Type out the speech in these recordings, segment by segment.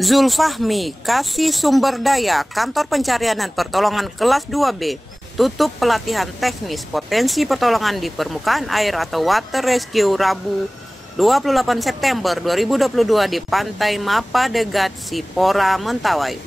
Zulfahmi, Kasih Sumber Daya, Kantor Pencarian dan Pertolongan kelas 2B, tutup pelatihan teknis potensi pertolongan di permukaan air atau Water Rescue Rabu 28 September 2022 di Pantai Mapa Degat, Sipora, Mentawai.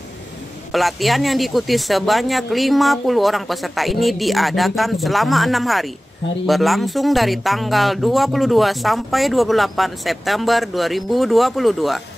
Pelatihan yang diikuti sebanyak 50 orang peserta ini diadakan selama enam hari, berlangsung dari tanggal 22 sampai 28 September 2022.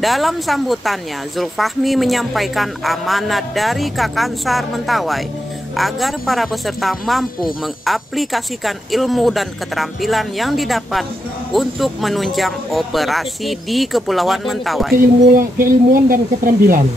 Dalam sambutannya, Zulfahmi menyampaikan amanat dari Kakansar Mentawai agar para peserta mampu mengaplikasikan ilmu dan keterampilan yang didapat untuk menunjang operasi di Kepulauan Mentawai. Keilmuan, keilmuan dan keterampilan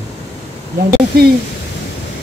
yang fungsi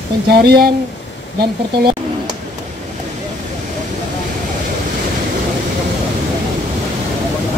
pencarian dan pertolongan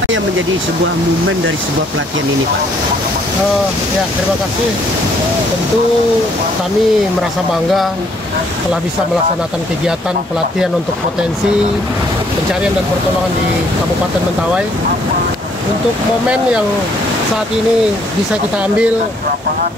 Apa yang menjadi sebuah momen dari sebuah pelatihan ini, Pak? Uh, ya, terima kasih. Tentu kami merasa bangga telah bisa melaksanakan kegiatan pelatihan untuk potensi pencarian dan pertolongan di Kabupaten Mentawai. Untuk momen yang saat ini bisa kita ambil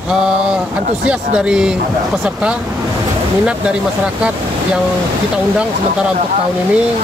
uh, antusias dari peserta, minat dari masyarakat yang kita undang sementara untuk tahun ini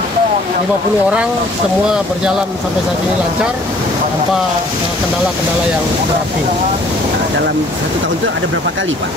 50 orang semua berjalan sampai saat ini lancar tanpa uh, kendala-kendala yang berarti. Nah, dalam satu tahun itu ada berapa kali, Pak?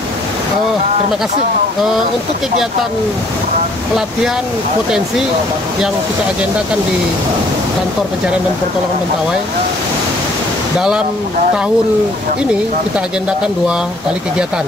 Uh, terima kasih uh, untuk kegiatan pelatihan potensi yang kita agendakan di kantor pencarian dan pertolongan Mentawai. Dalam tahun ini kita agendakan dua kali kegiatan.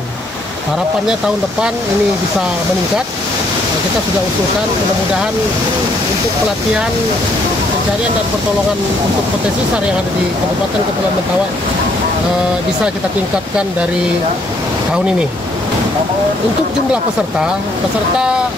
Harapannya tahun depan ini bisa meningkat. Nah, kita sudah usulkan mudah-mudahan untuk pelatihan pencarian dan pertolongan untuk potensi SAR yang ada di Kabupaten Kepulauan Mentawai uh, bisa kita tingkatkan dari tahun ini. Untuk jumlah peserta, peserta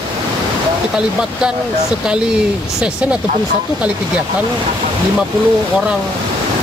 kita libatkan sekali session ataupun satu kali kegiatan 50 orang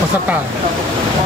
peserta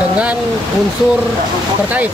dengan unsur terkait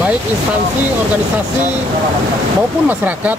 baik instansi, organisasi maupun masyarakat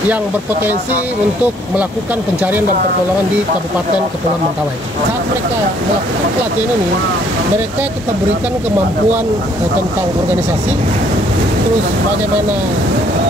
yang berpotensi untuk melakukan pencarian dan pertolongan di Kabupaten Kepulauan Mentawai. Saat mereka melakukan pelatihan ini, mereka kita berikan kemampuan eh, tentang organisasi, terus bagaimana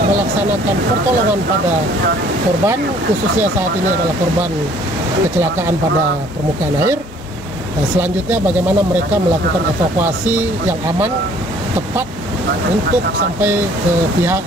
melaksanakan pertolongan pada korban, khususnya saat ini adalah korban kecelakaan pada permukaan air. Nah, selanjutnya bagaimana mereka melakukan evakuasi yang aman, tepat untuk sampai ke pihak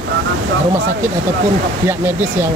rumah sakit ataupun pihak medis yang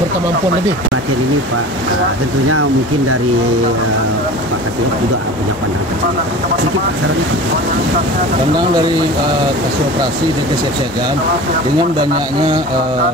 berkemampuan lebih. Pelatihan ini, Pak, tentunya mungkin dari uh, Pak Kasih juga punya pandangan. Sedikit Pak sarannya. Pandangan dari uh, kasih operasi dan kesiapsiagaan dengan banyaknya uh,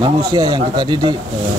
manusia yang kita didik uh,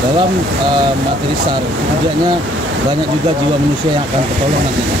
dalam uh, materi SAR, setidaknya banyak juga jiwa manusia yang akan tertolong nantinya.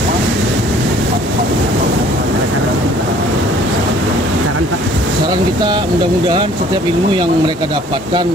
Saran kita mudah-mudahan setiap ilmu yang mereka dapatkan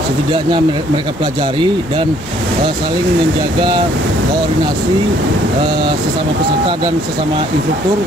setidaknya mereka pelajari dan uh, saling menjaga koordinasi uh, sesama peserta dan sesama instruktur.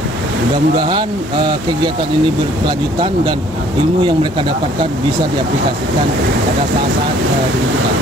Mudah-mudahan uh, kegiatan ini berkelanjutan dan ilmu yang mereka dapatkan bisa diaplikasikan pada saat-saat uh, dibutuhkan.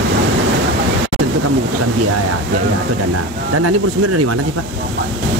Tentu kamu membutuhkan biaya, biaya atau dana. Dana ini bersumber dari mana sih Pak?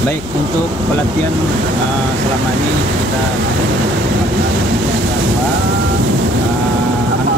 Baik, untuk pelatihan uh, selama ini kita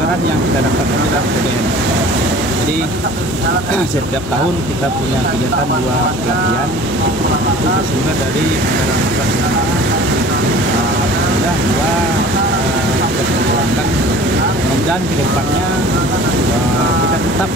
yang kita dapatkan adalah APBN. Jadi setiap tahun kita punya kegiatan dua pelatihan. Itu bersumber dari Alhamdulillah dua mudah-mudahan ke depannya uh, kita tetap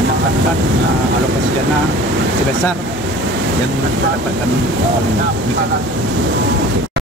mendapatkan uh, alokasi dana sebesar yang kita dapatkan. oleh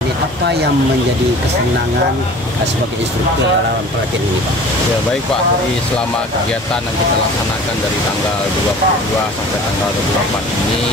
Ini apa yang menjadi kesenangan uh, sebagai instruktur dalam pelatihan ini Pak? Ya baik Pak, jadi selama kegiatan yang kita laksanakan dari tanggal 22 sampai tanggal 24 ini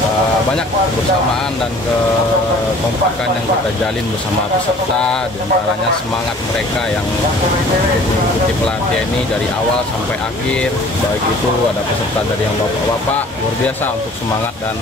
eh, banyak kebersamaan dan kekompakan yang kita jalin bersama peserta, di antaranya semangat mereka yang mengikuti pelatihan ini dari awal sampai akhir, baik itu ada peserta dari yang bapak-bapak, luar biasa untuk semangat dan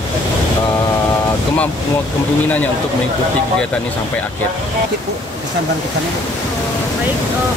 eh, kemampuan untuk mengikuti kegiatan ini sampai akhir. Bu, kesan dan kesannya Bu. Baik, eh,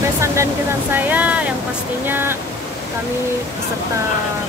pesan dan kesan saya yang pastinya kami peserta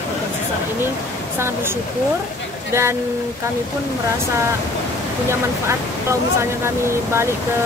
potensi saat ini sangat bersyukur dan kami pun merasa punya manfaat kalau misalnya kami balik ke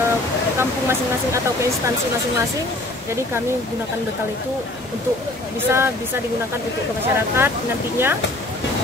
kampung masing-masing atau ke instansi masing-masing. Jadi kami gunakan bekal itu untuk bisa bisa digunakan untuk ke masyarakat nantinya.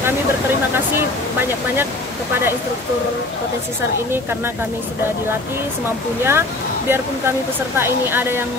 Kami berterima kasih banyak-banyak kepada instruktur potensi SAR ini karena kami sudah dilatih semampunya. Biarpun kami peserta ini ada yang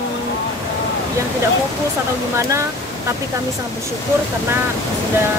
yang tidak fokus atau gimana, tapi kami sangat bersyukur karena sudah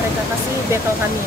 mereka kasih bekal kami.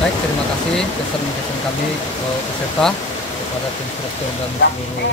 Baik, terima kasih kesan-kesan kami ke peserta kepada tim instruktur dan seluruh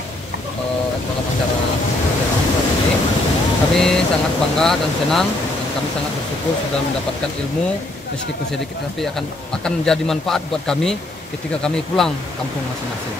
uh, dalam acara ini. Kami sangat bangga dan senang kami sangat bersyukur sudah mendapatkan ilmu meskipun sedikit tapi akan akan menjadi manfaat buat kami ketika kami pulang kampung masing-masing.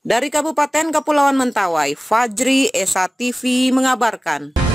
Dari Kabupaten Kepulauan Mentawai, Fajri Esa TV mengabarkan.